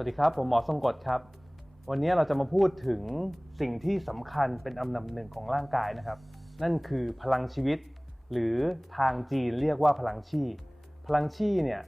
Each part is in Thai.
วัสดีครับ ผมหมอทรงกฎครับ วันนี้เราจะมาพูดถึงสิ่งที่สำคัญเป็นอันดับหนึ่งของร่างกายนะครับ นั่นคือพลังชีวิต หรือทางจีนเรียกว่าพลังชีพลังชีเนี่ย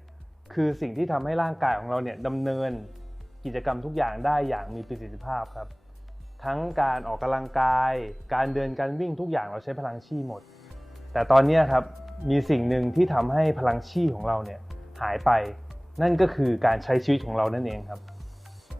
คือสิ่งที่ทำให้ร่างกายของเราเนี่ยดำเนินกิจกรรมทุกอย่างได้อย่างมีประสิทธิภาพครับ ทั้งการออกกำลังกาย การเดินการวิ่งทุกอย่างเราใช้พลังชีหมด แต่ตอนนี้ครับมีสิ่งหนึ่งที่ทำให้พลังชีของเราเนี่ยหายไป นั่นก็คือการใช้ชีวิตของเรานั่นเองครับ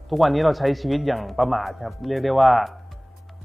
ทุกวันนี้เราใช้ชีวิตอย่างประมาทครับ เรียกได้ว่า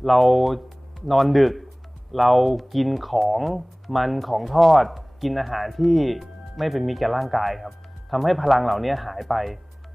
เรานอนดึก เรากินของมันของทอด กินอาหารที่ไม่เป็นมิตรแก่ร่างกายครับทำให้พลังเหล่านี้หายไป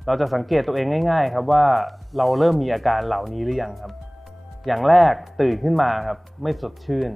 เราจะสังเกตตัวเองง่าย ๆ ครับว่าเราเริ่มมีอาการเหล่านี้หรือยังครับ อย่างแรกตื่นขึ้นมาครับไม่สดชื่น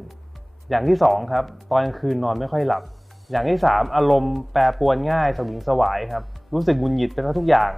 อย่างที่สองครับตอนกลางคืนนอนไม่ค่อยหลับ อย่างที่สามอารมณ์แปรปรวนง่ายสวิงสวายครับ รู้สึกงุนหงิดไปทั้งทุกอย่าง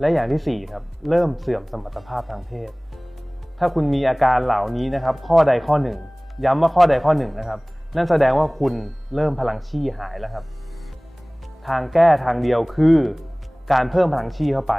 และอย่างที่สี่ครับ เริ่มเสื่อมสมรรถภาพทางเพศ ถ้าคุณมีอาการเหล่านี้นะครับ ข้อใดข้อหนึ่ง ย้ำว่าข้อใดข้อหนึ่งนะครับ นั่นแสดงว่าคุณเริ่มพลังชี่หายแล้วครับ ทางแก้ทางเดียวคือ การเพิ่มพลังชี่เข้าไป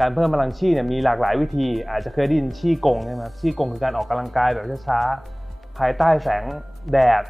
การเพิ่มพลังชี่เนี่ยมีหลากหลายวิธี อาจจะเคยได้ยินชี่กงใช่ไหมครับชี่กงคือการออกกำลังกายแบบช้าๆภายใต้แสงแดด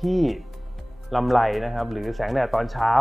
ที่ ลำไรนะครับ หรือแสงแดดตอนเช้า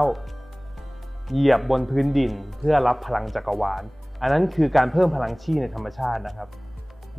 เหยียบบนพื้นดินเพื่อรับพลังจักรวาล อันนั้นคือการเพิ่มพลังชีในธรรมชาตินะครับ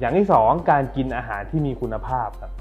อย่างที่ 2 การกินอาหารที่มีคุณภาพครับ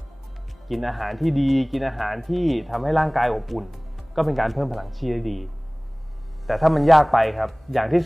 กินอาหารที่ดี กินอาหารที่ทำให้ร่างกายอบอุ่น ก็เป็นการเพิ่มพลังชีได้ดี แต่ถ้ามันยากไปครับ อย่างที่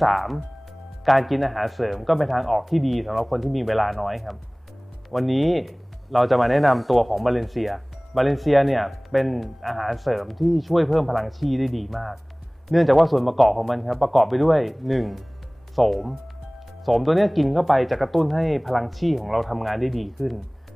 3 การกินอาหารเสริมก็เป็นทางออกที่ดีสำหรับคนที่มีเวลาน้อยครับ วันนี้เราจะมาแนะนำตัวของบาเลนเซีย บาเลนเซียเนี่ยเป็นอาหารเสริมที่ช่วยเพิ่มพลังชีได้ดีมาก เนื่องจากว่าส่วนประกอบของมันครับประกอบไปด้วย 1. โสม โสมตัวนี้กินเข้าไปจะกระตุ้นให้พลังชีของเราทำงานได้ดีขึ้น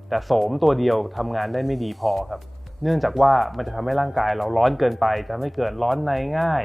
แต่โสมตัวเดียวทำงานได้ไม่ดีพอครับ เนื่องจากว่ามันจะทำให้ร่างกายเราร้อนเกินไปจะทำให้เกิดร้อนในง่าย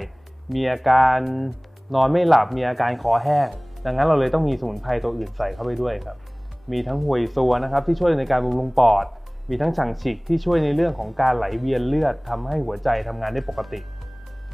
มีอาการนอนไม่หลับมีอาการคอแห้ง ดังนั้นเราเลยต้องมีสมุนไพรตัวอื่นใส่เข้าไปด้วยครับ มีทั้งหวยซัวนะครับที่ช่วยในการบำรุงปอด มีทั้งฉังฉิกที่ช่วยในเรื่องของการไหลเวียนเลือดทำให้หัวใจทำงานได้ปกติ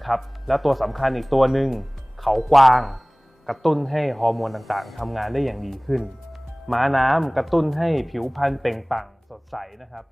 ครับและตัวสำคัญอีกตัวหนึ่งเขากวางกระตุ้นให้ฮอร์โมนต่างๆทำงานได้อย่างดีขึ้น ม้าน้ำกระตุ้นให้ผิวพรรณเปล่งปลั่งสดใสนะครับ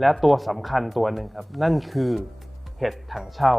และตัวสำคัญตัวหนึ่งครับ นั่นคือเห็ดถังเช่า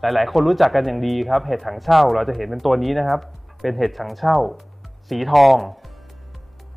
หลายๆ คนรู้จักกันอย่างดีครับ เห็ดถังเช่าเราจะเห็นเป็นตัวนี้นะครับ เป็นเห็ดถังเช่า สีทอง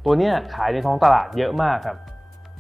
ตัวนี้ขายในท้องตลาดเยอะมากครับ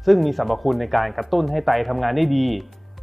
ซึ่งมีสรรพคุณในการกระตุ้นให้ไตทำงานได้ดี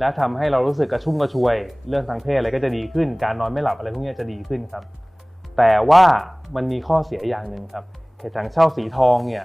และทำให้เรารู้สึกกระชุ่มกระชวย เรื่องทางเพศอะไรก็จะดีขึ้น การนอนไม่หลับอะไรพวกนี้จะดีขึ้นครับ แต่ว่ามันมีข้อเสียอย่างหนึ่งครับเห็ดถังเช่าสีทองเนี่ย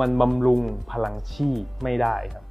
มันบำรุงพลังชีไม่ได้ครับ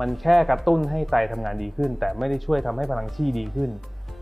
มันแค่กระตุ้นให้ไตทำงานดีขึ้น แต่ไม่ได้ช่วยทำให้พลังชีดีขึ้น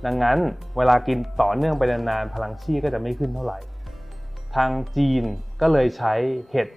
ดังนั้นเวลากินต่อเนื่องไปนานๆพลังชีก็จะไม่ขึ้นเท่าไหร่ ทางจีนก็เลยใช้เห็ด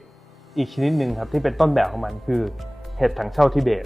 อีกชนิดหนึ่งครับที่เป็นต้นแบบของมันคือเห็ดถังเช่าทิเบต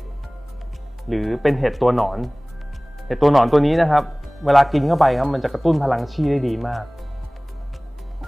หรือเป็นเห็ดตัวหนอน เห็ดตัวหนอนตัวนี้นะครับ เวลากินเข้าไปครับมันจะกระตุ้นพลังชีได้ดีมาก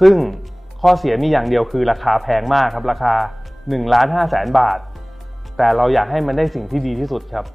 ซึ่งข้อเสียมีอย่างเดียวคือราคาแพงมากครับ ราคา1ล้าน5แสนบาท แต่เราอยากให้มันได้สิ่งที่ดีที่สุดครับ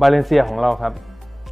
บาเลนเซียของเราครับ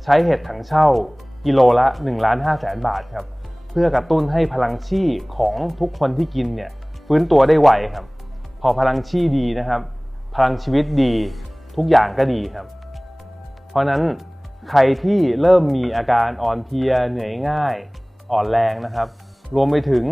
ใช้เห็ดถังเช่ากิโลละ1ล้าน5แสนบาทครับ เพื่อกระตุ้นให้พลังชีของทุกคนที่กินเนี่ยฟื้นตัวได้ไวครับ อพลังชีดีนะครับ พลังชีวิตดีทุกอย่างก็ดีครับ เพราะนั้นใครที่เริ่มมีอาการอ่อนเพลียเหนื่อยง่าย อ่อนแรงนะครับ รวมไปถึง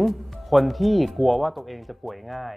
คนที่กลัวว่าตัวเองจะป่วยง่าย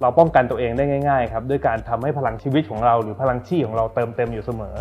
เราป้องกันตัวเองได้ง่ายๆครับด้วยการทำให้พลังชีวิตของเราหรือพลังชีของเราเติมเต็มอยู่เสมอ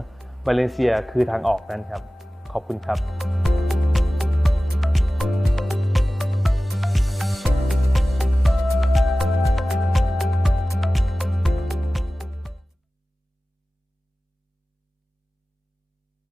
บาเลนเซียคือทางออกนั้นครับ ขอบคุณครับ